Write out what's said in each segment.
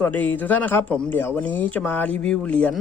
สวัสดีทุกท่านนะครับ ผมเดี๋ยววันนี้จะมารีวิวเหรียญ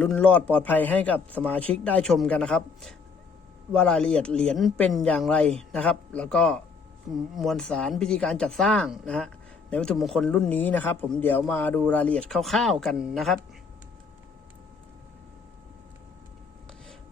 รุ่นรอดปลอดภัยให้กับสมาชิกได้ชมกันนะครับ ว่ารายละเอียดเหรียญเป็นอย่างไรนะครับ แล้วก็มวลสารพิธีการจัดสร้างนะฮะในวัตถุมงคลรุ่นนี้นะครับ ผมเดี๋ยวมาดูรายละเอียดคร่าวๆกันนะครับ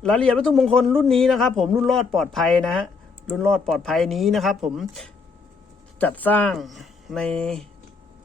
รายละเอียดวัตถุมงคลรุ่นนี้นะครับ ผมรุ่นรอดปลอดภัยนะฮะรุ่นรอดปลอดภัยนี้นะครับ ผมจัดสร้างใน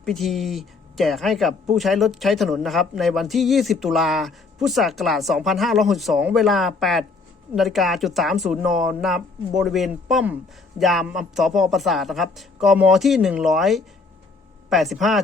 พิธี แจกให้กับผู้ใช้รถใช้ถนนนะครับ ในวันที่ 20 ตุลาพุทธศักราช 2562 เวลา 8นาฬิกาจุด30นณบริเวณป้อมยามสพประสาทนะครับ กมที่ 185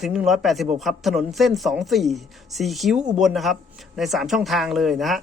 ถึง 186 ครับ ถนนเส้น 24 สีคิ้วอุบลนะครับ ใน 3 ช่องทางเลยนะฮะ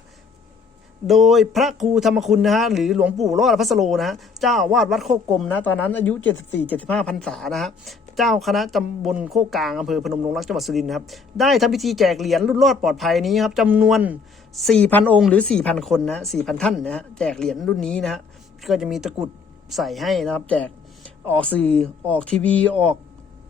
โดยพระครูธรรมคุณนะฮะหรือหลวงปู่รอดพัสโลนะฮะเจ้าวาสวัดโคกกลมนะตอนนั้นอายุ 74-75พรรษานะฮะเจ้าคณะตำบลโคกกลางอำเภอพนมรงรักจังหวัดสุรินทร์ครับได้ทำพิธีแจกเหรียญรุ่นรอดปลอดภัยนี้ครับจำนวน 4,000 องค์หรือ 4,000 คนนะ4,000 ท่านนะฮะแจกเหรียญรุ่นนี้นะฮะก็จะมีตะกุดใส่ให้นะครับ แจกออกสื่อออกทีวีออก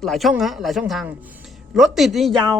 หลายช่องฮะหลายช่องทางรถติดนี่ยาว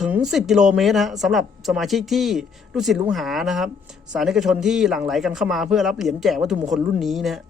ถึง 10 กิโลเมตรนะฮะสำหรับสมาชิกที่ลูกศิษย์ลูกหานะครับ สาธารณชนที่หลั่งไหลกันเข้ามาเพื่อรับเหรียญแจกวัตถุมงคลรุ่นนี้นะ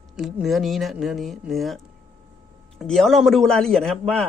เนื้อนี้นะเนื้อนี้เนื้อ เดี๋ยวเรามาดูรายละเอียดนะครับว่า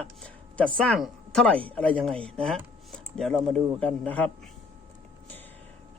จัดสร้างเท่าไหร่อะไรยังไงนะฮะเดี๋ยวเรามาดูกันนะครับ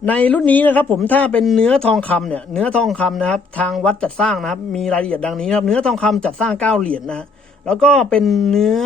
ในรุ่นนี้นะครับผมถ้าเป็นเนื้อทองคำเนี่ยเนื้อทองคำนะครับ ทางวัดจัดสร้างนะครับ มีรายละเอียดดังนี้นะครับ เนื้อทองคำจัดสร้างเก้าเหรียญนะฮะแล้วก็เป็นเนื้อ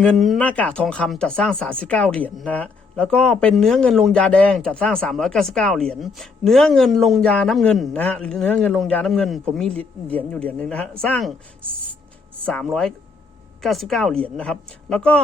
เงินหน้ากากทองคำจัดสร้าง 39 เหรียญนะฮะแล้วก็เป็นเนื้อเงินลงยาแดงจัดสร้าง 399 เหรียญ เนื้อเงินลงยาน้ำเงินนะฮะ เนื้อเงินลงยาน้ำเงิน ผมมีเหรียญอยู่เหรียญหนึ่งนะฮะ สร้าง 399 เหรียญนะครับ แล้วก็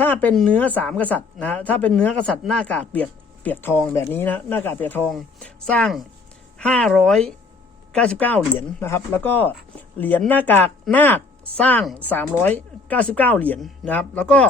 ถ้าเป็นเนื้อสามกษัตริย์นะฮะ ถ้าเป็นเนื้อกษัตริย์หน้ากากเปียกเปียกทองแบบนี้นะหน้ากากเปียกทองสร้าง599 เหรียญนะครับ แล้วก็เหรียญหน้ากากนาค สร้าง 399 เหรียญนะครับ แล้วก็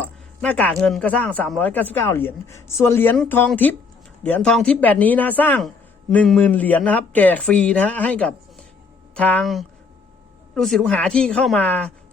หน้ากากเงินก็สร้าง 399 เหรียญ ส่วนเหรียญทองทิพย์ เหรียญทองทิพย์แบบนี้นะสร้าง 10,000 เหรียญนะครับ แจกฟรีนะฮะให้กับทางลูกศิษย์ลูกหาที่เข้ามา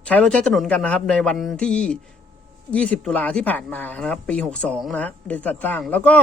ใช้รถใช้ถนนกันนะครับ ในวันที่ 20 ตุลาที่ผ่านมานะครับ ปี 62 นะฮะได้จัดสร้าง แล้วก็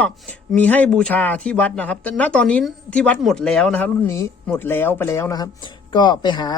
มีให้บูชาที่วัดนะครับ แต่ณตอนนี้ที่วัดหมดแล้วนะครับ รุ่นนี้หมดแล้วไปแล้วนะครับ ก็ไปหา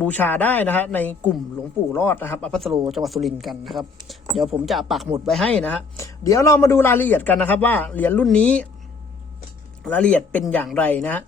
บูชาได้นะฮะในกลุ่มหลวงปู่รอดนะครับอภัสโรจังหวัดสุรินทร์กันนะครับ เดี๋ยวผมจะปักหมุดไว้ให้นะฮะเดี๋ยวเรามาดูรายละเอียดกันนะครับ ว่าเหรียญรุ่นนี้ รายละเอียดเป็นอย่างไรนะฮะ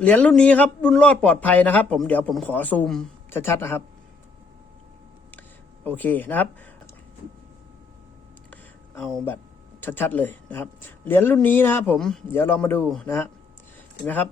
เหรียญรุ่นนี้ครับ รุ่นรอดปลอดภัยนะครับ ผมเดี๋ยวผมขอซูมชัดๆนะครับ โอเคนะครับ เอาแบบชัดๆเลยนะครับเหรียญรุ่นนี้นะครับผมเดี๋ยวเรามาดูนะฮะเห็นไหมครับ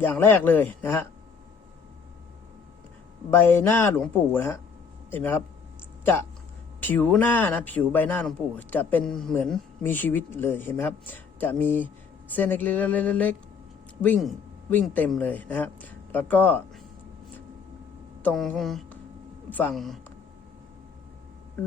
อย่างแรกเลยนะฮะใบหน้าหลวงปู่นะฮะเห็นไหมครับ จะผิวหน้านะผิวใบหน้าหลวงปู่ จะเป็นเหมือนมีชีวิตเลยเห็นไหมครับ จะมีเส้นเล็กๆๆๆวิ่งวิ่งเต็มเลยนะฮะแล้วก็ตรงฝั่ง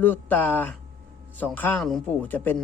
ลูกตาสองข้างหลวงปู่จะเป็น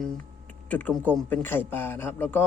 จุดกลมๆ เป็นไข่ปลานะครับ แล้วก็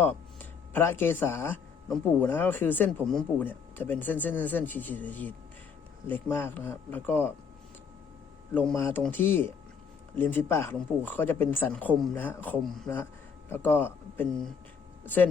พระเกศา หลวงปู่นะก็คือเส้นผมหลวงปู่เนี่ยจะเป็นเส้นเส้นเส้นเส้นฉีดฉีดฉีดเล็กมากนะครับ แล้วก็ลงมาตรงที่ริมฝีปากหลวงปู่ก็จะเป็นสันคมนะฮะคมนะฮะแล้วก็เป็นเส้น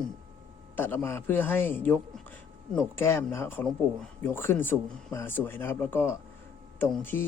ตัดออกมาเพื่อให้ยกโหนกแก้มนะครับของหลวงปู่ยกขึ้นสูงมาสวยนะครับ แล้วก็ตรงที่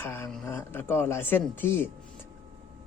คางนะฮะแล้วก็ลายเส้นที่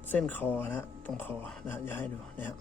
เส้นคอนะฮะตรงคอนะฮะจะให้ดูนะครับ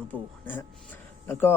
หลวงปู่นะฮะแล้วก็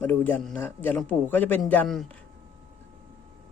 มาดูยันนะฮะยันหลวงปู่ก็จะเป็นยัน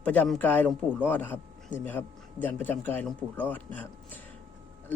ประจำกายหลวงปู่รอดนะครับเห็นไหมครับ ยันประจำกายหลวงปู่รอดนะครับ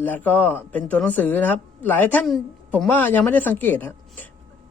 แล้วก็เป็นตัวหนังสือนะครับ หลายท่านผมว่ายังไม่ได้สังเกตฮะ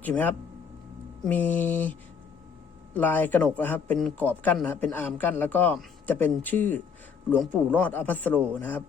เห็นไหมครับ มีลายกระหนกนะครับ เป็นกรอบกั้นนะเป็นอาร์มกั้น แล้วก็จะเป็นชื่อหลวงปู่รอดอภัสโรนะครับ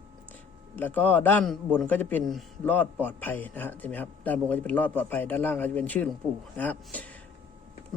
แล้วก็ด้านบนก็จะเป็นรอดปลอดภัยนะฮะเห็นไหมครับด้านบนก็จะเป็นรอดปลอดภัย ด้านล่างก็จะเป็นชื่อหลวงปู่นะครับ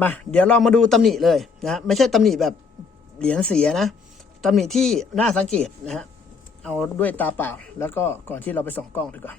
มาเดี๋ยวเรามาดูตำหนิเลยนะฮะไม่ใช่ตำหนิแบบเหรียญเสียนะตำหนิที่น่าสังเกตนะฮะเอาด้วยตาเปล่า แล้วก็ก่อนที่เราไปส่องกล้องดีกว่า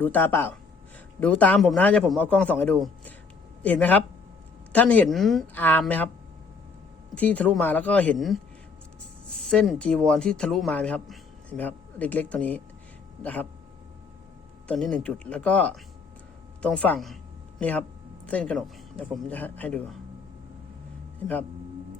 ดูตาเปล่า ดูตามผมนะจะผมเอากล้องส่องให้ดู เห็นไหมครับ ท่านเห็นอาร์มไหมครับ ที่ทะลุมาแล้วก็เห็น เส้นจีวรที่ทะลุมาไหมครับเห็นไหมครับเล็กๆตัวนี้นะครับ ตัวนี้หนึ่งจุด แล้วก็ตรงฝั่งนี่ครับ เส้นกระหนกเดี๋ยวผมจะให้ดูเห็นไหมครับ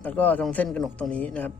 แล้วก็ตรงเส้นกระหนกตรงนี้นะครับ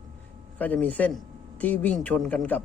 ก็จะมีเส้นที่วิ่งชนกันกับ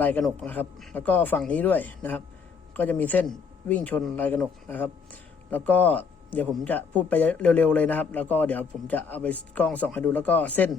ลายกระหนกนะครับ แล้วก็ฝั่งนี้ด้วยนะครับ ก็จะมีเส้นวิ่งชนลายกระหนกนะครับ แล้วก็เดี๋ยวผมจะพูดไปเร็วๆเลยนะครับ แล้วก็เดี๋ยวผมจะเอาไปกล้องส่องให้ดูแล้วก็เส้น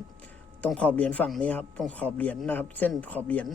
ตรงขอบเหรียญฝั่งนี้ครับ ตรงขอบเหรียญนะครับ เส้นขอบเหรียญ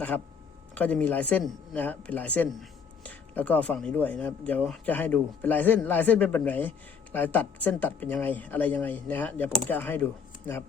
นะครับ ก็จะมีลายเส้นนะฮะเป็นลายเส้น แล้วก็ฝั่งนี้ด้วยนะครับ เดี๋ยวจะให้ดูเป็นลายเส้น ลายเส้นเป็นแบบไหน ลายตัดเส้นตัดเป็นยังไง อะไรยังไงนะฮะ เดี๋ยวผมจะให้ดูนะครับ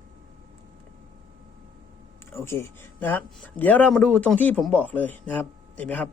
โอเคนะครับ เดี๋ยวเรามาดูตรงที่ผมบอกเลยนะครับ เห็นไหมครับ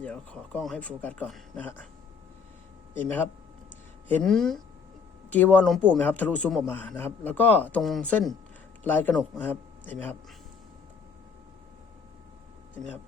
เดี๋ยวขอกล้องให้โฟกัสก่อนนะฮะ เห็นไหมครับ เห็น จีวรหลวงปู่ไหมครับทะลุซุ้มออกมานะครับ แล้วก็ตรงเส้นลายกระหนกนะครับเห็นไหมครับเห็นไหมครับ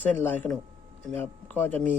เส้นลายกระหนกเห็นไหมครับก็จะมี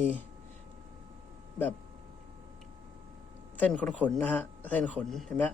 แบบเส้นขนๆนะฮะเส้นขนเห็นไหม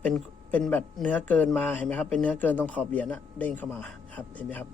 เป็นเป็นแบบเนื้อเกินมาเห็นไหมครับเป็นเนื้อเกินตรงขอบเหรียญนะเด้งเข้ามาครับเห็นไหมครับ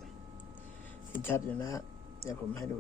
เห็นชัดอยู่นะฮะเดี๋ยวผมให้ดู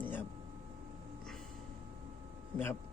นี่ครับเห็นไหมครับ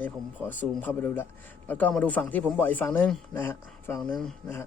นี่ผมขอซูมเข้าไปดูละ แล้วก็มาดูฝั่งที่ผมบอกอีกฝั่งนึงนะฮะ ฝั่งนึงนะฮะ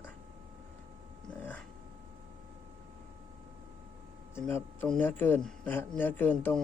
นะเห็นไหมครับ ตรงเนื้อเกินนะฮะ เนื้อเกินตรง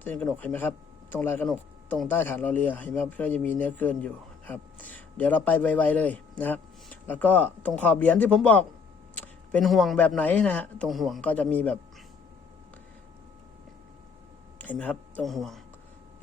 เส้นกระหนกเห็นไหมครับ ตรงลายกระหนก ตรงใต้ฐานรอเรือ เห็นไหมครับ ก็จะมีเนื้อเกินอยู่ครับ เดี๋ยวเราไปไวๆเลยนะครับ แล้วก็ตรงขอบเหรียญที่ผมบอก เป็นห่วงแบบไหนนะฮะ ตรงห่วงก็จะมีแบบ เห็นไหมครับ ตรงห่วง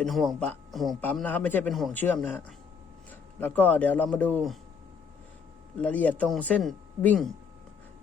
เป็นห่วงปะห่วงปั๊มนะครับ ไม่ใช่เป็นห่วงเชื่อมนะฮะแล้วก็เดี๋ยวเรามาดูรายละเอียดตรงเส้นวิ่ง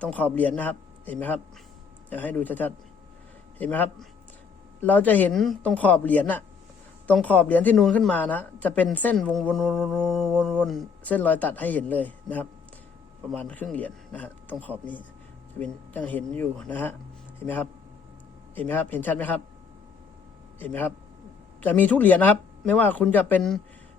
ตรงขอบเหรียญนะครับ เห็นไหมครับเดี๋ยวให้ดูชัดๆเห็นไหมครับ เราจะเห็นตรงขอบเหรียญน่ะตรงขอบเหรียญที่นูนขึ้นมานะ จะเป็นเส้นวงวนวนวนวนวนเส้นรอยตัดให้เห็นเลยนะครับ ประมาณครึ่งเหรียญนะฮะตรงขอบนี้ จะเป็นยังเห็นอยู่นะฮะเห็นไหมครับ เห็นไหมครับ เห็นชัดไหมครับ เห็นไหมครับ จะมีทุกเหรียญนะครับ ไม่ว่าคุณจะเป็น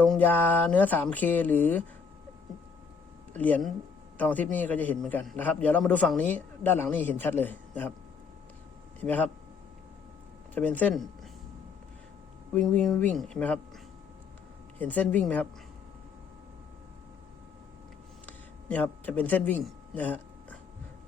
ลงยาเนื้อ 3K หรือเหรียญทองทิพนี่ก็จะเห็นเหมือนกันนะครับ เดี๋ยวเรามาดูฝั่งนี้ด้านหลังนี่เห็นชัดเลยนะครับ เห็นไหมครับ จะเป็นเส้น วิ่งวิ่งวิ่งเห็นไหมครับ เห็นเส้นวิ่งไหมครับนี่ครับจะเป็นเส้นวิ่งนะฮะ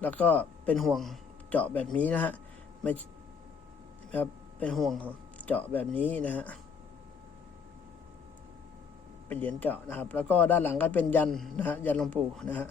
แล้วก็เป็นห่วงเจาะแบบนี้นะฮะไม่นะครับเป็นห่วง เจาะแบบนี้นะฮะเป็นเหรียญเจาะนะครับ แล้วก็ด้านหลังก็เป็นยันนะฮะยันหลวงปู่นะฮะ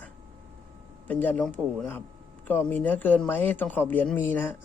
เป็นยันหลวงปู่นะครับ ก็มีเนื้อเกินไหมตรงขอบเหรียญมีนะฮะ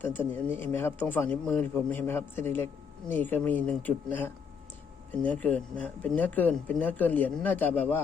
ตันตันนี้อันนี้เห็นไหมครับ ตรงฝั่งนิ้วมือผมเห็นไหมครับเส้นเล็กๆนี่ก็มีหนึ่งจุดนะฮะเป็นเนื้อเกินนะฮะเป็นเนื้อเกิน เป็นเนื้อเกินเหรียญน่าจะแบบว่า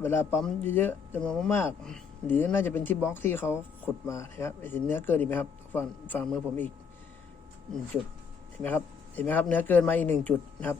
เวลาปั๊มเยอะๆจำนวนมากๆหรือน่าจะเป็นที่บล็อกที่เขาขุดมานะครับเห็นเนื้อเกินอีกไหมครับฝั่งฝั่งมือผมอีก หนึ่งจุดเห็นไหมครับเห็นไหมครับเนื้อเกินมาอีกหนึ่งจุดนะครับ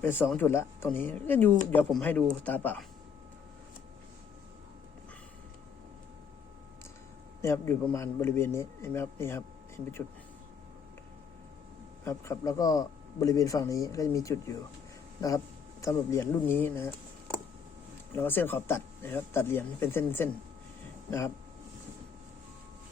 เป็นสองจุดละตรงนี้ก็อยู่เดี๋ยวผมให้ดูตาเปล่าเนี่ยครับอยู่ประมาณบริเวณนี้เห็นไหมครับนี่ครับเห็นเป็นจุดครับครับแล้วก็บริเวณฝั่งนี้ก็จะมีจุดอยู่นะครับสำหรับเหรียญรุ่นนี้นะแล้วก็เส้นขอบตัดนะครับ ตัดเหรียญเป็นเส้นเส้นๆนะครับ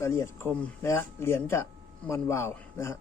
รายละเอียดคมนะฮะเหรียญจะ มันวาวนะฮะ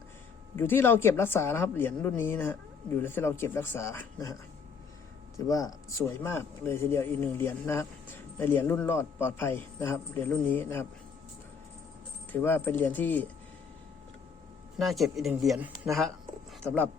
อยู่ที่เราเก็บรักษานะครับเหรียญรุ่นนี้นะฮะอยู่ที่เราเก็บรักษานะฮะถือว่าสวยมากเลยทีเดียวอีกหนึ่งเหรียญนะครับในเหรียญรุ่นรอดปลอดภัยนะครับเหรียญรุ่นนี้นะครับ ถือว่าเป็นเหรียญที่น่าเก็บอีกหนึ่งเหรียญนะฮะสำหรับ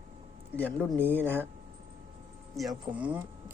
เหรียญรุ่นนี้นะฮะเดี๋ยวผม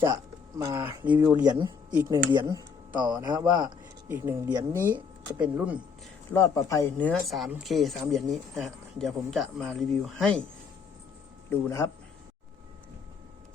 จะมารีวิวเหรียญอีกหนึ่งเหรียญต่อนะฮะว่าอีกหนึ่งเหรียญนี้จะเป็นรุ่น รอดปลอดภัยเนื้อ 3K 3 เหรียญนี้นะฮะเดี๋ยวผมจะมารีวิวให้ดูนะครับ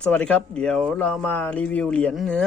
สวัสดีครับ เดี๋ยวเรามารีวิวเหรียญเนื้อ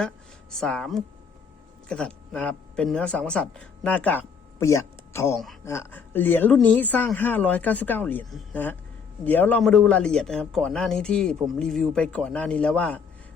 3 กษัตริย์นะครับ เป็นเนื้อสามกษัตริย์หน้ากากเปียกทองนะฮะเหรียญรุ่นนี้สร้าง 599 เหรียญนะฮะเดี๋ยวเรามาดูรายละเอียดนะครับ ก่อนหน้านี้ที่ผมรีวิวไปก่อนหน้านี้แล้วว่า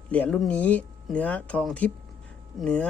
เหรียญรุ่นนี้เนื้อทองทิพย์เนื้อ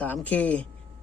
3K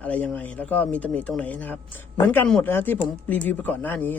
อะไรยังไง แล้วก็มีตำหนิตรงไหนนะครับ เหมือนกันหมดนะครับที่ผมรีวิวไปก่อนหน้านี้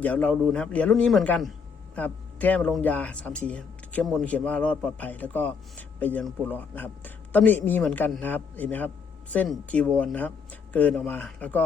เดี๋ยวเราดูนะครับเหรียญรุ่นนี้เหมือนกันนะครับแค่มาลงยา3สีเขียนบนเขียนว่ารอดปลอดภัย แล้วก็เป็นยันหลวงปู่รอดนะครับตำหนิมีเหมือนกันนะครับเห็นไหมครับ เส้นจีวรนะครับ เกินออกมา แล้วก็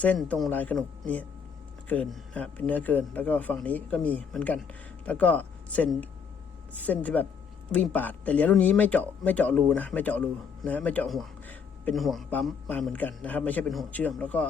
เส้นตรงลายกระหนกนี่เกินนะเป็นเนื้อเกิน แล้วก็ฝั่งนี้ก็มีเหมือนกัน แล้วก็เส้นเส้นที่แบบวิ่งปาด แต่เหรียญรุ่นนี้ไม่เจาะไม่เจาะรูนะไม่เจาะรูนะไม่เจาะห่วง เป็นห่วงปั๊มมาเหมือนกันนะครับ ไม่ใช่เป็นห่วงเชื่อม แล้วก็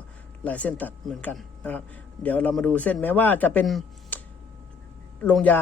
ลายเส้นตัดเหมือนกันนะครับ เดี๋ยวเรามาดูเส้นแม้ว่าจะเป็นลงยา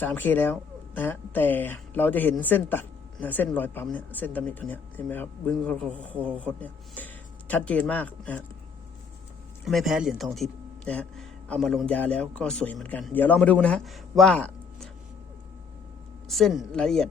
3K แล้วนะฮะแต่เราจะเห็นเส้นตัดนะเส้นรอยปั๊มเนี่ยเส้นตำหนิตัวเนี้ยเห็นไหมครับบึ้งโคตรเนี่ยชัดเจนมากนะฮะไม่แพ้เหรียญทองทิพย์นะฮะเอามาลงยาแล้วก็สวยเหมือนกัน เดี๋ยวเรามาดูนะฮะว่า เส้นรายละเอียด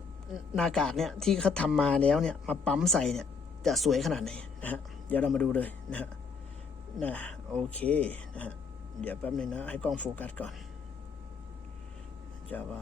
หน้ากากเนี่ยที่เขาทำมาแล้วเนี่ยมาปั๊มใส่เนี่ย จะสวยขนาดไหนนะฮะเดี๋ยวเรามาดูเลยนะฮะนะโอเคนะฮะเดี๋ยวแป๊บนึงนะ ให้กล้องโฟกัสก่อนจะว่า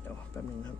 เดี๋ยวแป๊บนึงครับ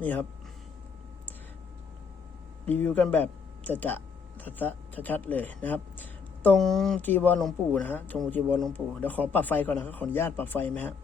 นี่ครับ รีวิวกันแบบจะจะจะจะชัดเลยนะครับ ตรงจีวรหลวงปู่นะฮะตรงจีวรหลวงปู่เดี๋ยวขอปรับไฟก่อนนะครับขออนุญาตปรับไฟไหมฮะ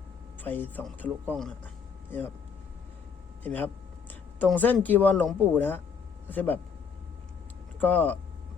ไฟส่องทะลุกล้องนะ นี่ครับเห็นไหมครับ ตรงเส้นจีวรหลวงปู่นะฮะเส้นแบบ ก็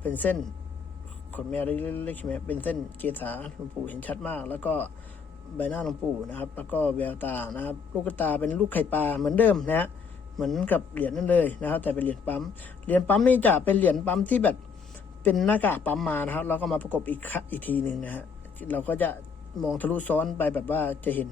เป็นเส้นขนแมวเล็กๆใช่ไหมเป็นเส้นเกษาหลวงปู่เห็นชัดมาก แล้วก็ใบหน้าหลวงปู่นะครับ แล้วก็แววตานะครับ ลูกตาเป็นลูกไข่ปลาเหมือนเดิมนะฮะเหมือนกับเหรียญนั่นเลยนะครับ แต่เป็นเหรียญปั๊มเหรียญปั๊มนี่จะเป็นเหรียญปั๊มที่แบบเป็นหน้ากากปั๊มมานะครับ แล้วก็มาประกบอีกอีกทีหนึ่งนะฮะเราก็จะมองทะลุซ้อนไปแบบว่าจะเห็น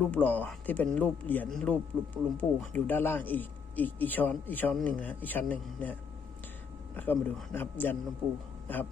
รูปหล่อที่เป็นรูปเหรียญรูปหลวงปู่อยู่ด้านล่างอีกอีกอีกช้อนอีกช้อนหนึ่งนะฮะอีกชั้นหนึ่งเนะฮะแล้วก็มาดูนะครับ ยันหลวงปู่นะครับ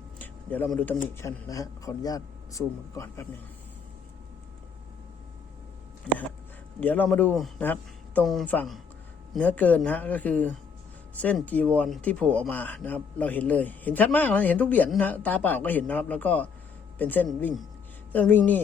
เดี๋ยวเรามาดูตำหนิกันนะฮะขออนุญาตซูมก่อนแป๊บหนึ่งนะฮะเดี๋ยวเรามาดูนะครับ ตรงฝั่งเนื้อเกินนะฮะก็คือเส้นจีวรที่โผล่ออกมานะครับ เราเห็นเลยเห็นชัดมากนะเห็นทุกเหรียญนะฮะตาเปล่าก็เห็นนะครับ แล้วก็เป็นเส้นวิ่ง เส้นวิ่งนี่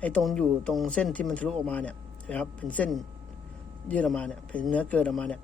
ไอ้ตรงอยู่ตรงเส้นที่มันทะลุออกมาเนี่ยนะครับเป็นเส้นยืดออกมาเนี่ยเป็นเนื้อเกินออกมาเนี่ย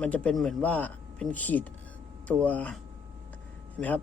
มันจะเป็นเหมือนว่าเป็นขีดตัวเห็นไหมครับ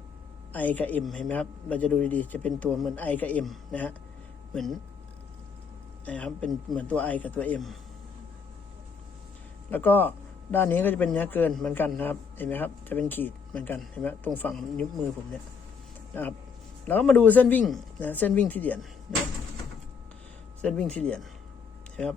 ไอกับเอ็มเห็นไหมครับ เราจะดูดีๆ จะเป็นตัวเหมือนไอกับเอ็มนะฮะ เหมือนนะครับ เป็นเหมือนตัวไอกับตัวเอ็มแล้วก็ด้านนี้ก็จะเป็นเนื้อเกินเหมือนกันนะครับ เห็นไหมครับ จะเป็นขีดเหมือนกัน เห็นไหมตรงฝั่งนิ้วมือผมเนี่ยนะครับ แล้วก็มาดูเส้นวิ่งนะ เส้นวิ่งที่เหรียญนะครับ ส้นวิ่งที่เหรียญนะครับ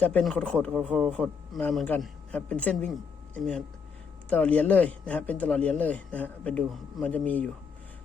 จะเป็นขดๆขดๆขดๆมาเหมือนกันนะครับ เป็นเส้นวิ่งเห็นไหมครับตลอดเหรียญเลยนะครับ เป็นตลอดเหรียญเลยนะฮะไปดูมันจะมีอยู่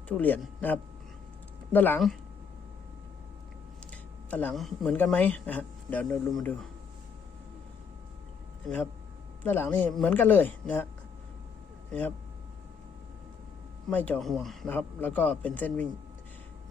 ทุกเหรียญนะครับ ด้านหลัง ด้านหลังเหมือนกันไหมนะฮะเดี๋ยวเราดูมาดูเห็นไหมครับ ด้านหลังนี่เหมือนกันเลยนะฮะนะครับ ไม่เจาะห่วงนะครับ แล้วก็เป็นเส้นวิ่ง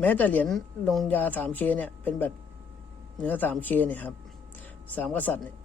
แม้แต่เหรียญลงยา 3K เนี่ยเป็นแบบ เนื้อ 3K เนี่ยครับสามกษัตริย์เนี่ย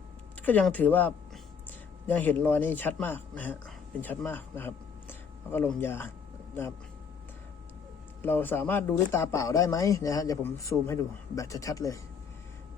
ก็ยังถือว่ายังเห็นรอยนี้ชัดมากนะฮะเป็นชัดมากนะครับ แล้วก็ลงยานะครับ เราสามารถดูด้วยตาเปล่าได้ไหมนะฮะเดี๋ยวผมซูมให้ดูแบบชัดๆเลย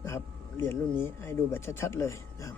นะครับเหรียญรุ่นนี้ให้ดูแบบชัดๆเลยนะครับ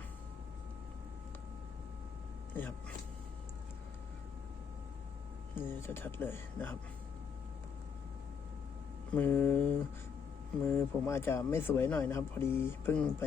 นี่ครับนี่ชัดๆเลยนะครับ มือ มือผมอาจจะไม่สวยหน่อยนะครับ พอดีเพิ่งไป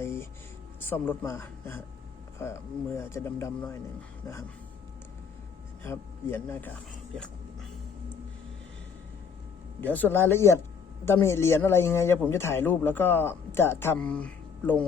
ซ่อมรถมานะฮะก็มืออาจจะดำๆหน่อยหนึ่งนะครับนะครับเหรียญหน้ากากเปียกเดี๋ยวส่วนรายละเอียดตำหนิเหรียญอะไรยังไงเดี๋ยวผมจะถ่ายรูปแล้วก็จะทำลง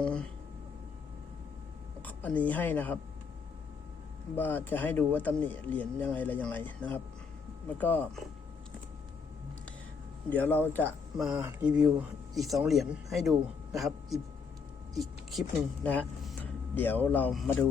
อันนี้ให้นะครับ ว่าจะให้ดูว่าตำหนิเหรียญยังไงอะไรยังไงนะครับ แล้วก็ เดี๋ยวเราจะมารีวิวอีกสองเหรียญให้ดูนะครับ อีกอีกคลิปหนึ่งนะฮะเดี๋ยวเรามาดู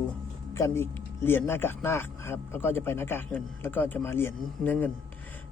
กันอีกเหรียญหน้ากากนาคนะครับ แล้วก็จะไปหน้ากากเงิน แล้วก็จะมาเหรียญเนื้อเงิน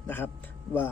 นะครับ ว่า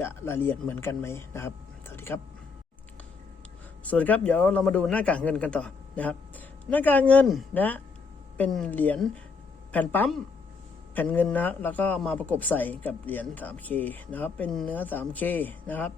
จะรายละเอียดเหมือนกันไหมนะครับ สวัสดีครับ สวัสดีครับเดี๋ยวเรามาดูหน้ากากเงินกันต่อนะครับ หน้ากากเงินนะเป็นเหรียญแผ่นปั๊ม แผ่นเงินนะแล้วก็มาประกบใส่กับเหรียญ 3K นะครับ เป็นเนื้อ 3K นะครับ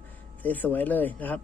สวยๆเลยนะครับ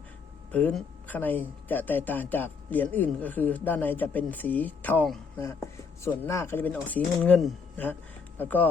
พื้นข้างในจะแตกต่างจากเหรียญอื่นก็คือ ด้านในจะเป็นสีทองนะส่วนหน้าก็จะเป็นออกสีเงินเงินนะฮะแล้วก็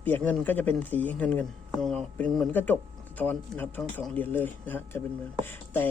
เปียกเงินก็จะเป็นสีเงินเงินเงาๆเป็นเหมือนกระจกทอนนะครับทั้งสองเหรียญเลยนะฮะจะเป็นเหมือนแต่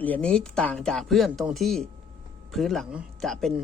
เหรียญนี้ต่างจากเพื่อนตรงที่พื้นหลังจะเป็น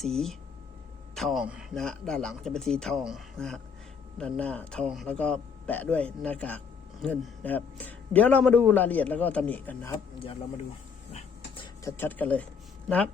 สี ทองนะฮะด้านหลังจะเป็นสีทองนะฮะด้านหน้าทองแล้วก็แปะด้วยหน้ากากเงินนะครับ เดี๋ยวเรามาดูรายละเอียดแล้วก็ตำหนิกันนะครับ เดี๋ยวเรามาดูนะชัดๆกันเลยนะครับ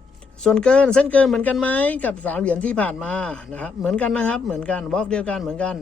ส่วนเกินเส้นเกินเหมือนกันไหมกับสามเหรียญที่ผ่านมานะครับเหมือนกันนะครับ เหมือนกันบล็อกเดียวกันเหมือนกัน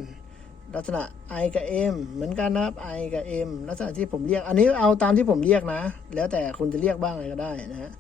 ลักษณะ I กับ M เหมือนกันนะครับ I กับ M ลักษณะที่ผมเรียก อันนี้เอาตามที่ผมเรียกนะ แล้วแต่คุณจะเรียกบ้างอะไรก็ได้นะฮะ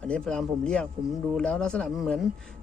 อันนี้ตามผมเรียกผมดูแล้วลักษณะมันเหมือน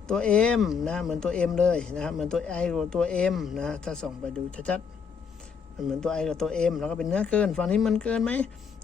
ตัว M นะเหมือนตัว M เลยนะครับเหมือนตัว I กับตัว M นะถ้าส่องไปดูชัดๆมันเหมือนตัว I กับตัว M แล้วก็เป็นเนื้อเกินฝั่งนี้มันเกินไหม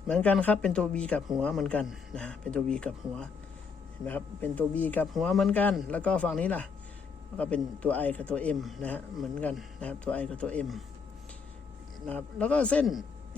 เหมือนกันครับเป็นตัว B กับหัวเหมือนกันนะเป็นตัว B กับหัวเห็นะครับเป็นตัว B กับหัวเหมือนกัน แล้วก็ฝั่งนี้ล่ะก็เป็นตัว I กับตัว M นะฮะเหมือนกันนะครับตัว I กับตัว M นะครับแล้วก็เส้น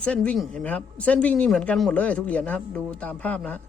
เส้นวิ่งเห็นไหมครับเส้นวิ่งนี่เหมือนกันหมดเลยทุกเหรียญนะครับ ดูตามภาพนะฮะ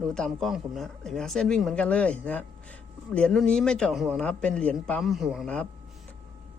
ดูตามกล้องผมนะเห็นไหมครับเส้นวิ่งเหมือนกันเลยนะเหรียญรุ่นนี้ไม่เจาะห่วงนะครับ เป็นเหรียญปั๊มห่วงนะครับ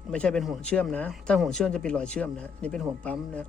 ไม่ใช่เป็นห่วงเชื่อมนะ ถ้าห่วงเชื่อมจะเป็นรอยเชื่อมนะ นี่เป็นห่วงปั๊มนะ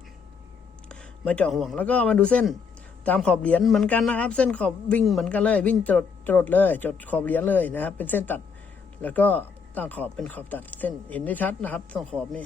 ไม่เจาะห่วงแล้วก็มาดูเส้นตามขอบเหรียญเหมือนกันนะครับ เส้นขอบวิ่งเหมือนกันเลย วิ่งจดจดเลย จดขอบเหรียญเลยนะครับ เป็นเส้นตัด แล้วก็ตั้งขอบเป็นขอบตัดเส้นเห็นได้ชัดนะครับตรงขอบนี่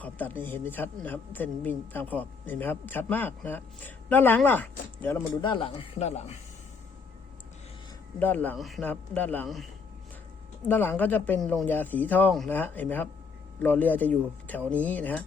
ขอบตัดนี่เห็นได้ชัดนะครับ เส้นวิ่งตามขอบเห็นไหมครับ ชัดมากนะด้านหลังล่ะ เดี๋ยวเรามาดูด้านหลัง ด้านหลัง ด้านหลังนะครับ ด้านหลัง ด้านหลังก็จะเป็นลงยาสีทองนะฮะเห็นไหมครับรอเรือจะอยู่แถวนี้นะฮะ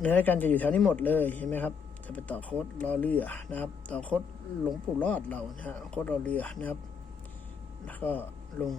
เนื้อกันจะอยู่แถวนี้หมดเลยเห็นไหมครับ จะไปต่อโคดรอเรือนะครับ ต่อโคดหลวงปู่รอดเรานะฮะโคดรอเรือนะครับ แล้วก็ลง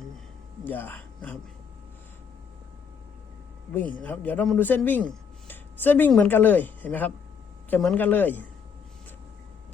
ยานะครับ วิ่งนะครับ เดี๋ยวเรามาดูเส้นวิ่ง เส้นวิ่งเหมือนกันเลยเห็นไหมครับ จะเหมือนกันเลย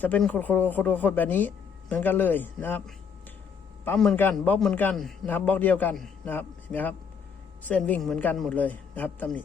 จะเป็นโคดโคดโคดโคดแบบนี้เหมือนกันเลยนะครับปั๊มเหมือนกันบล็อกเหมือนกันนะครับบล็อกเดียวกันนะครับเห็นไหมครับ เส้นวิ่งเหมือนกันหมดเลยนะครับตำหนิ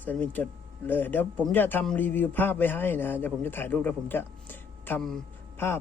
เส้นวิ่งจดเลยเดี๋ยวผมจะทำรีวิวภาพไว้ให้นะเดี๋ยวผมจะถ่ายรูปแล้วผมจะทำภาพ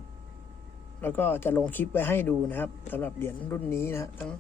แล้วก็จะลงคลิปไว้ให้ดูนะครับสำหรับเหรียญรุ่นนี้นะฮะทั้ง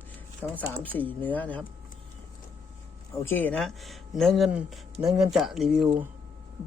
ทั้งสามสี่เนื้อนะครับ โอเคนะเนื้อเงินเนื้อเงินจะรีวิว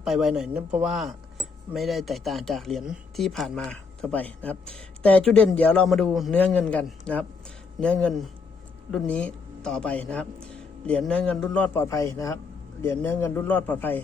ไปไวหน่อยนะเพราะว่าไม่ได้แตกต่างจากเหรียญที่ผ่านมาทั่วไปนะครับ แต่จุดเด่นเดี๋ยวเรามาดูเนื้อเงินกันนะครับ เนื้อเงินรุ่นนี้ต่อไปนะครับเหรียญเนื้อเงินรุ่นรอดปลอดภัยนะครับเหรียญเนื้อเงินรุ่นรอดปลอดภัย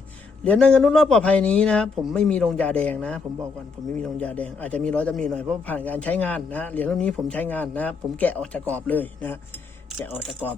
เหรียญเนื้อเงินรุ่นรอดปลอดภัยนี้นะครับผมไม่มีลงยาแดงนะ ผมบอกก่อนผมไม่มีลงยาแดง อาจจะมีร้อยตำหนิหน่อยเพราะผ่านการใช้งานนะเหรียญรุ่นนี้ผมใช้งานนะผมแกะออกจากกรอบเลยนะแกะออกจากกรอบ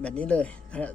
แบบนี้เลยนะฮะ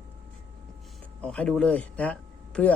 ออกให้ดูเลยนะฮะเพื่อ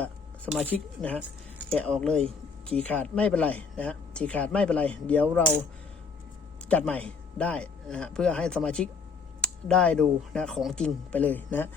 สมาชิกนะฮะแกะออกเลยฉีขาดไม่เป็นไรนะฮะฉีขาดไม่เป็นไร เดี๋ยวเราจัดใหม่ได้นะฮะเพื่อให้สมาชิกได้ดูนะของจริงไปเลยนะฮะ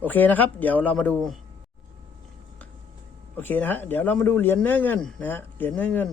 โอเคนะครับ เดี๋ยวเรามาดูโอเคนะฮะเดี๋ยวเรามาดูเหรียญเนื้อเงินนะฮะเหรียญเนื้อเงิน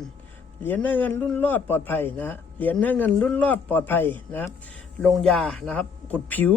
เหรียญเนื้อเงินรุ่นรอดปลอดภัยนะฮะเหรียญเนื้อเงินรุ่นรอดปลอดภัยนะลงยานะครับขุดผิว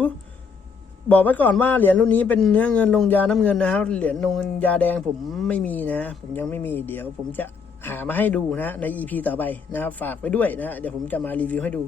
บอกไว้ก่อนว่าเหรียญรุ่นนี้เป็นเนื้อเงินลงยาน้ำเงินนะครับ เหรียญลงยาแดงผมไม่มีนะ ผมยังไม่มีเดี๋ยว ผมจะหามาให้ดูนะใน EP ต่อไปนะครับฝากไว้ด้วยนะเดี๋ยวผมจะมารีวิวให้ดู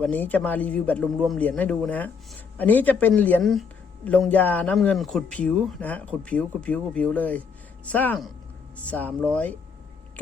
วันนี้จะมารีวิวแบบรวมๆเหรียญให้ดูนะฮะอันนี้จะเป็นเหรียญลงยาน้ำเงินขุดผิวนะฮะขุดผิวขุดผิวขุดผิวเลย สร้าง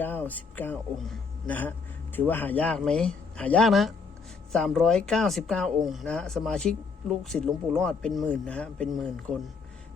399 องค์นะฮะถือว่าหายากไหมหายากนะ399 องค์นะฮะสมาชิก ลูกศิษย์หลวงปู่รอดเป็นหมื่นนะฮะเป็นหมื่นคน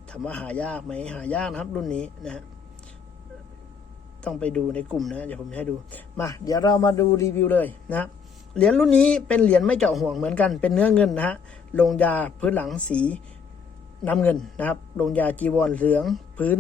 ถามว่าหายากไหมหายากนะครับ รุ่นนี้นะฮะต้องไปดูในกลุ่มนะเดี๋ยวผมให้ดูมาเดี๋ยวเรามาดูรีวิวเลยนะเหรียญรุ่นนี้เป็นเหรียญไม่เจาะห่วงเหมือนกันเป็นเนื้อเงินนะฮะลงยาพื้นหลังสีน้ำเงินนะครับลงยาจีวรเหลืองพื้น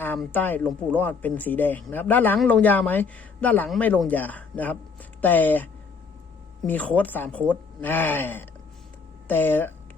อาร์มใต้หลวงปู่รอดเป็นสีแดงนะครับ ด้านหลังลงยาไหมด้านหลังไม่ลงยานะครับ แต่มีโค้ดสามโค้ดนะ แต่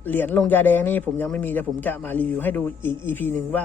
เหรียญลงยาแดงนี่ผมยังไม่มีแต่ผมจะมารีวิวให้ดูอีก EP หนึ่งว่า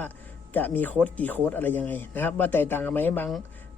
จะมีโค้ดกี่โค้ดอะไรยังไงนะครับ ว่าแตกต่างกันไหมบาง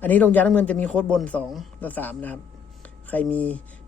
อันนี้ลงยาน้ำเงินจะมีโค้ดบนสองและสามนะครับ ใครมี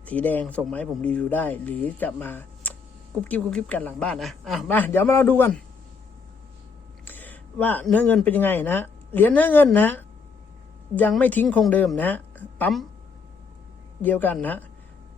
สีแดงส่งมาให้ผมรีวิวได้ หรือจะมากุ๊บกิ๊บกุ๊บกิ๊บกันหลังบ้านนะอะมาเดี๋ยวมาเราดูกัน ว่าเนื้อเงินเป็นยังไงนะเหรียญเนื้อเงินนะยังไม่ทิ้งคงเดิมนะปั๊มเดียวกันนะ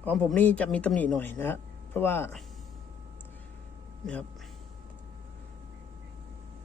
ของผมนี่จะมีตำหนิหน่อยนะเพราะว่า นะครับ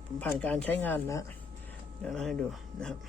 ผมผ่านการใช้งานนะ เดี๋ยวเราให้ดูนะครับ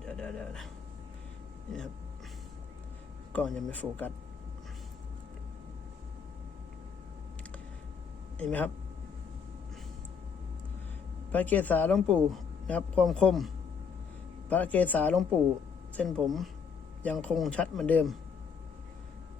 เดี๋ยวเดี๋ยวเดี๋ยวนี่ครับก่อนยังไม่โฟกัสเห็นไหมครับพระเกศาหลวงปู่นะครับ ความคม พระเกศาหลวงปู่ เส้นผมยังคงชัดเหมือนเดิม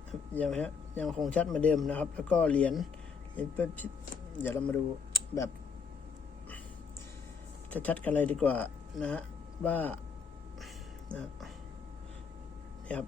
ครับยังฮะ ยังคงชัดเหมือนเดิมนะครับ แล้วก็เหรียญเดี๋ยวเรามาดูแบบชัดๆกันเลยดีกว่านะฮะว่านะนี่ครับ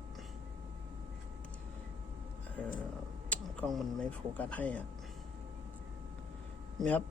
กล้องมันไม่โฟกัสให้อะนี่ครับ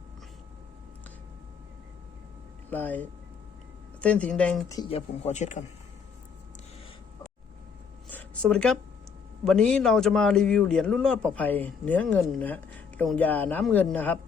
ลายเส้นสีแดงที่เดี๋ยวผมขอเช็ดก่อนสวัสดีครับ วันนี้เราจะมารีวิวเหรียญรุ่นรอดปลอดภัยเนื้อเงินนะฮะลงยาน้ำเงินนะครับ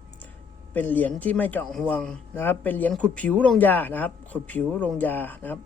เป็นเหรียญที่ไม่เจาะห่วงนะครับ เป็นเหรียญขุดผิวลงยานะครับ ขุดผิวลงยานะครับ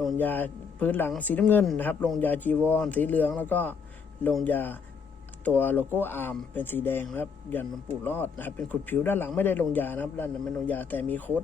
ลงยาพื้นหลังสีน้ำเงินนะครับ ลงยาจีวรสีเหลืองแล้วก็ลงยาตัวโลโก้อาร์มเป็นสีแดงนะครับ ยันหลวงปู่รอดนะครับ เป็นขุดผิวด้านหลังไม่ได้ลงยานะครับ ด้านหลังไม่ลงยาแต่มีโค้ด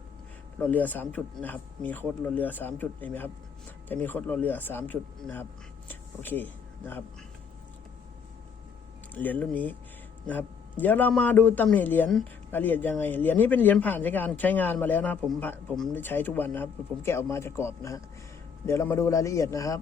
รถเรือสามจุดนะครับ มีโค้ดรถเรือสามจุดเห็นไหมครับ จะมีโค้ดรถเรือสามจุดนะครับ โอเคนะครับ เหรียญรุ่นนี้นะครับเดี๋ยวเรามาดูตำหนิเหรียญรายละเอียดยังไง เหรียญนี้เป็นเหรียญผ่านใช้การใช้งานมาแล้วนะครับผมผ่านผมใช้ทุกวันนะครับ ผมแกะออกมาจากกรอบนะฮะเดี๋ยวเรามาดูรายละเอียดนะครับ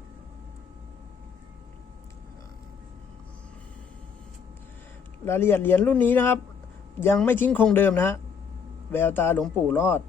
รายละเอียดเหรียญรุ่นนี้นะครับ ยังไม่ทิ้งคงเดิมนะฮะแววตาหลวงปู่รอด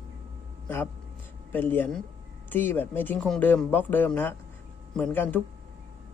นะครับ เป็นเหรียญที่แบบไม่ทิ้งคงเดิมบล็อกเดิมนะฮะเหมือนกันทุก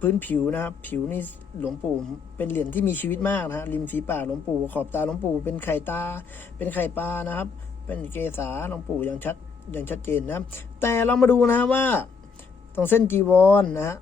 พื้นผิวนะครับ ผิวนี่หลวงปู่เป็นเหรียญที่มีชีวิตมากนะฮะริมฝีปากหลวงปู่ขอบตาหลวงปู่เป็นไข่ตา เป็นไข่ปลานะครับ เป็นเกษาหลวงปู่อย่างชัดอย่างชัดเจนนะแต่เรามาดูนะฮะว่า ตรงเส้นจีวรนะฮะ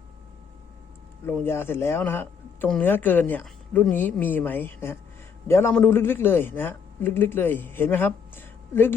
ลงยาเสร็จแล้วนะฮะตรงเนื้อเกินเนี่ย รุ่นนี้มีไหมนะเดี๋ยวเรามาดูลึกๆเลยนะฮะลึกๆเลยเห็นไหมครับ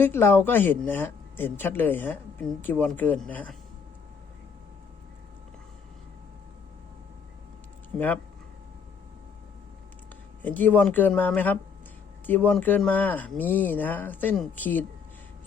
ลึกๆเราก็เห็นนะฮะเห็นชัดเลยฮะเป็นจีวรเกินนะฮะ เห็นไหมครับ เห็นจีวรเกินมาไหมครับ จีวรเกินมา มีนะฮะ เส้นขีด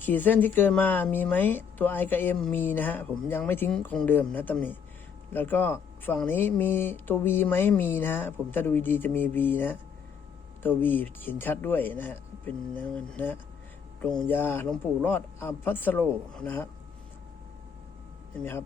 ขีดเส้นที่เกินมา มีไหม ตัว i กับ m มีนะฮะ ผมยังไม่ทิ้งคงเดิมนะตำหนิแล้วก็ฝั่งนี้มีตัว v ไหมมีนะฮะ ผมถ้าดูดีจะมี v นะ ตัว v เห็นชัดด้วยนะฮะ เป็นเงินนะฮะโรงยาหลวงปู่รอดอัมพัสโลนะฮะเห็นไหมครับ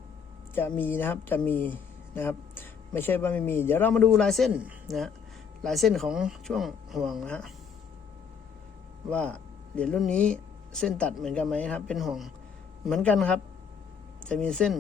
จะมีนะครับ จะมีนะครับ ไม่ใช่ว่าไม่มี เดี๋ยวเรามาดูลายเส้นนะลายเส้นของช่วงห่วงนะฮะว่าเหรียญรุ่นนี้เส้นตัดเหมือนกันไหมครับ เป็นห่วงเหมือนกันครับ จะมีเส้น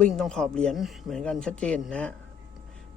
วิ่งตรงขอบเหรียญเหมือนกันชัดเจนนะฮะ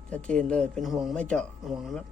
ชัดเจนเลยเป็นห่วงไม่เจาะห่วงนะครับ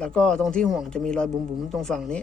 แล้วก็ตรงที่ห่วงจะมีรอยบุ๋มๆตรงฝั่งนี้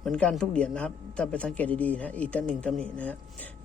เหมือนกันทุกเหรียญนะครับถ้าไปสังเกตดีๆนะอีกตัวหนึ่งตำหนินะฮะ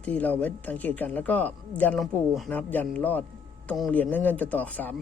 ที่เราไว้สังเกตกัน แล้วก็ยันหลวงปู่นะครับ ยันรอด ตรงเหรียญเนื้อเงินจะตอกสาม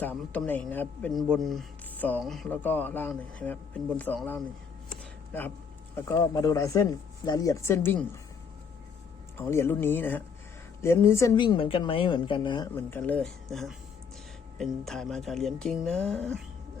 สามตำแหน่งนะครับ เป็นบนสองแล้วก็ล่างหนึ่งนะครับเป็นบนสองล่างหนึ่งนะครับ แล้วก็มาดูลายเส้นรายละเอียดเส้นวิ่ง ของเหรียญรุ่นนี้นะฮะเหรียญนี้เส้นวิ่งเหมือนกันไหมเหมือนกันนะเหมือนกันเลยนะฮะเป็นถ่ายมาจากเหรียญจริงนะ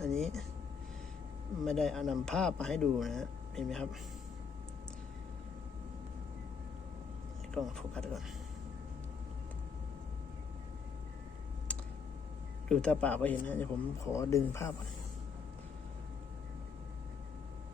อันนี้ไม่ได้อนำภาพมาให้ดูนะฮะเห็นไหมครับกล้องโฟกัสก่อน ดูตาเปล่าก็เห็นนะเดี๋ยวผมขอดึงภาพก่อน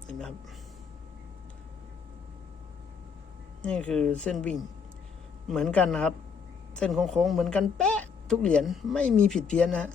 เห็นไหมครับ นี่คือเส้นวิ่ง เหมือนกันนะครับ เส้นโค้งๆเหมือนกันแป๊ะทุกเหรียญไม่มีผิดเพี้ยนนะฮะ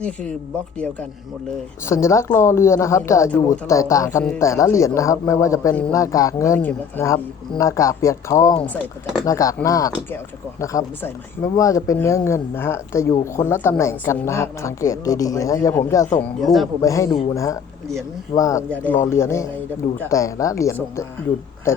นี่คือบล็อกเดียวกันหมดเลยนะสัญลักษณ์รอเรือนะครับ จะอยู่แตกต่างกันแต่ละเหรียญนะครับ ไม่ว่าจะเป็นหน้ากากเงินนะครับ หน้ากากเปียกทองผมใส่ประจำหน้ากากนาคแกะออกจากกล่องนะครับผมใส่ใหม่ไม่ว่าจะเป็นเนื้อเงินนะฮะจะอยู่คนละตำแหน่งกันนะครับ สังเกตดีๆนะฮะเดี๋ยวผมจะส่งรูปไปให้ดูนะฮะเหรียญว่าลงยแดงรอเรือนี่งไงดี๋วผมอยู่จะแต่ละเหรียญส่งมาอยู่แต่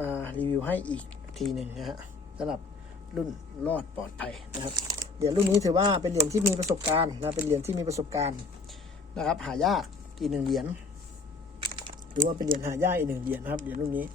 มารีวิวให้อีกทีหนึ่งนะฮะสำหรับรุ่นรอดปลอดภัยนะครับ เหรียญรุ่นนี้ถือว่าเป็นเหรียญที่มีประสบการณ์นะเป็นเหรียญที่มีประสบการณ์นะครับ หายากอีกหนึ่งเหรียญหรือว่าเป็นเหรียญหายากอีกหนึ่งเหรียญนะครับเหรียญรุ่นนี้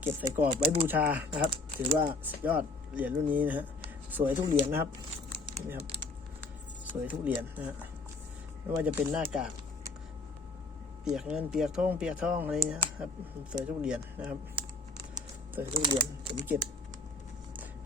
เก็บใส่กรอบไว้บูชานะครับ ถือว่าสุดยอดเหรียญรุ่นนี้นะฮะสวยทุกเหรียญนะครับนไหมครับสวยทุกเหรียญนะฮะไม่ว่าจะเป็นหน้ากากเปียกเงินเปียกทองเปียกทองอะไรเงี้ยครับสวยทุกเหรียญนะครับสวยทุกเหรียญผมเก็บ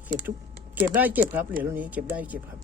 เก็บทุก เก็บได้เก็บครับเหรียญรุ่นนี้เก็บได้เก็บครับ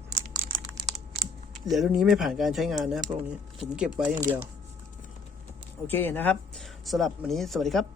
เหรียญรุ่นนี้ไม่ผ่านการใช้งานนะพวกนี้ผมเก็บไว้อย่างเดียว โอเคนะครับสำหรับวันนี้สวัสดีครับ